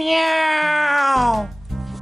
Meow.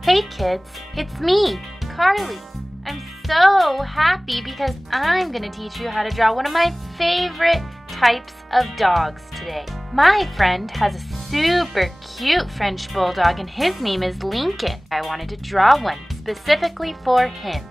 Hey kids, it's me, Carly. I'm so happy because I'm going to teach you how to draw one of my favorite types of dogs today. My friend has a super cute French Bulldog and his name is Lincoln. I wanted to draw one specifically for him.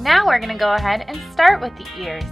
Now we're going to go ahead and start with the ears.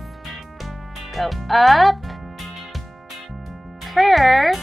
Go up, curve,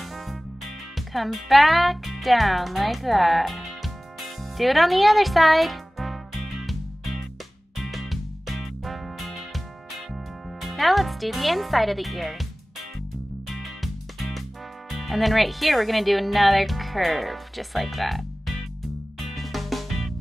come back down like that. Do it on the other side. Now let's do the inside of the ears. And then right here, we're gonna do another curve, just like that.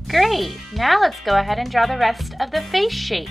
Great, now let's go ahead and draw the rest of the face shape.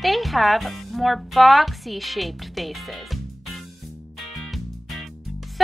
They have more boxy shaped faces.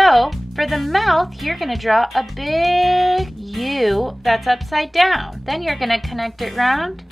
So, for the mouth, you're gonna draw a big U that's upside down. Then you're gonna connect it round.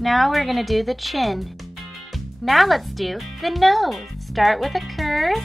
Now we're gonna do the chin. Now let's do the nose. Start with a curve,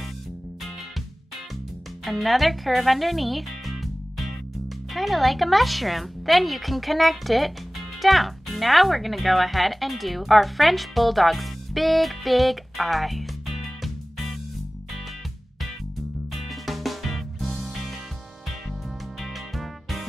another curve underneath, kind of like a mushroom. Then you can connect it down. Now we're gonna go ahead and do our French Bulldog's big, big eyes.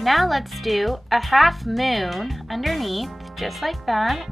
Now let's do a half moon underneath, just like that,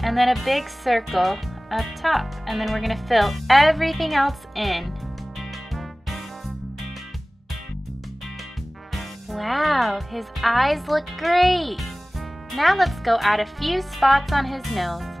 and then a big circle up top. And then we're gonna fill everything else in. Wow, his eyes look great. Now let's go add a few spots on his nose.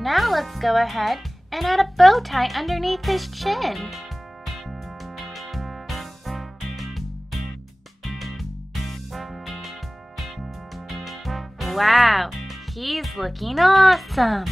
Now let's go ahead and add a bow tie underneath his chin. Wow, he's looking awesome.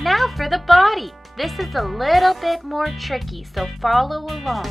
Now for the body. This is a little bit more tricky, so follow along.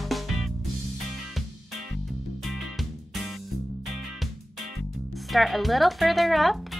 Start a little further up.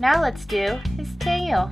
Now let's do his tail.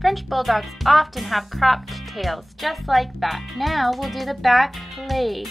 French Bulldogs often have cropped tails, just like that. Now we'll do the back leg.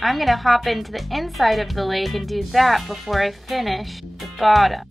I'm gonna hop into the inside of the leg and do that before I finish the bottom.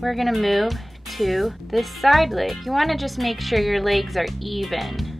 We're gonna move to this side leg. You wanna just make sure your legs are even.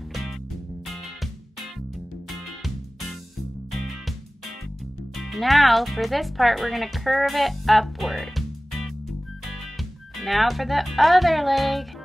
Now for this part, we're gonna curve it upward. Now for the other leg.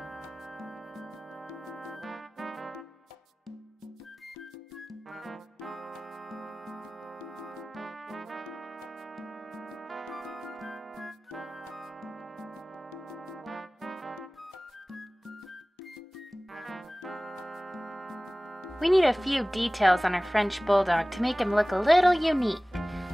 We need a few details on our French Bulldog to make him look a little unique.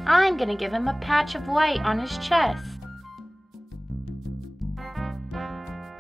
I'm gonna give him a patch of white on his chest.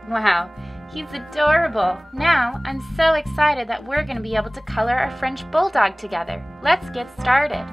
Wow, he's adorable. Now, I'm so excited that we're gonna be able to color our French Bulldog together. Let's get started.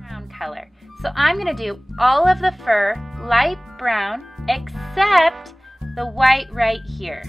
Brown color. So I'm gonna do all of the fur light brown except the white right here.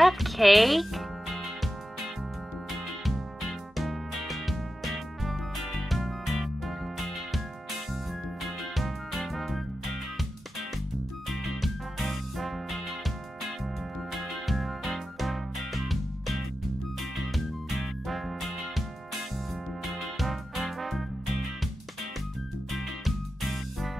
Have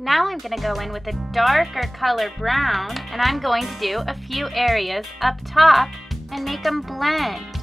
Now I'm going to go in with a darker color brown and I'm going to do a few areas up top and make them blend.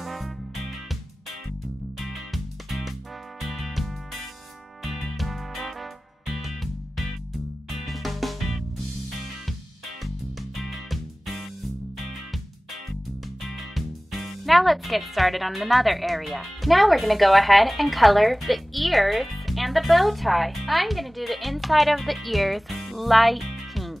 Now let's get started on another area. Now we're gonna go ahead and color the ears and the bow tie. I'm gonna do the inside of the ears light pink.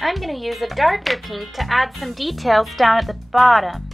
I'm gonna use a darker pink to add some details down at the bottom.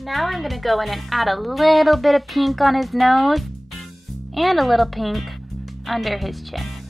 Now I'm gonna go in and add a little bit of pink on his nose and a little pink under his chin.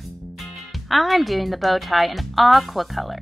I'm doing the bow tie in aqua color.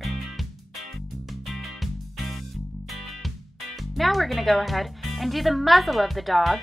Now we're gonna go ahead and do the muzzle of the dog,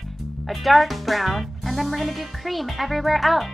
a dark brown, and then we're gonna do cream everywhere else.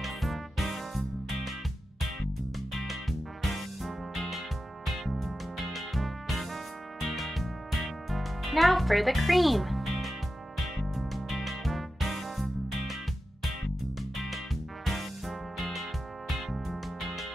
Now for the cream.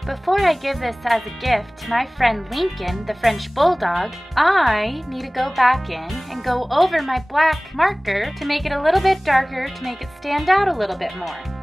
Before I give this as a gift to my friend Lincoln, the French Bulldog, I need to go back in and go over my black marker to make it a little bit darker to make it stand out a little bit more.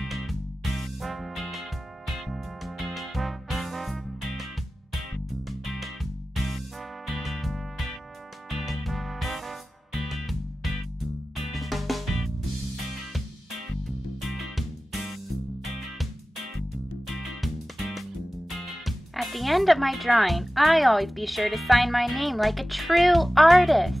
At the end of my drawing, I always be sure to sign my name like a true artist.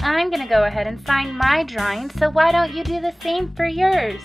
I'm to go ahead and sign my drawing, so why don't you do the same for yours?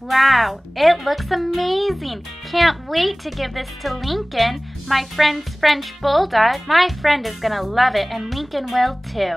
Wow, it looks amazing. Can't wait to give this to Lincoln, my friend's French Bulldog. My friend is to love it, and Lincoln will too.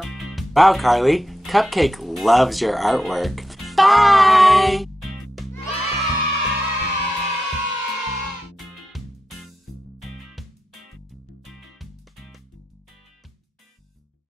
Wow, Carly, Cupcake loves your artwork. Bye!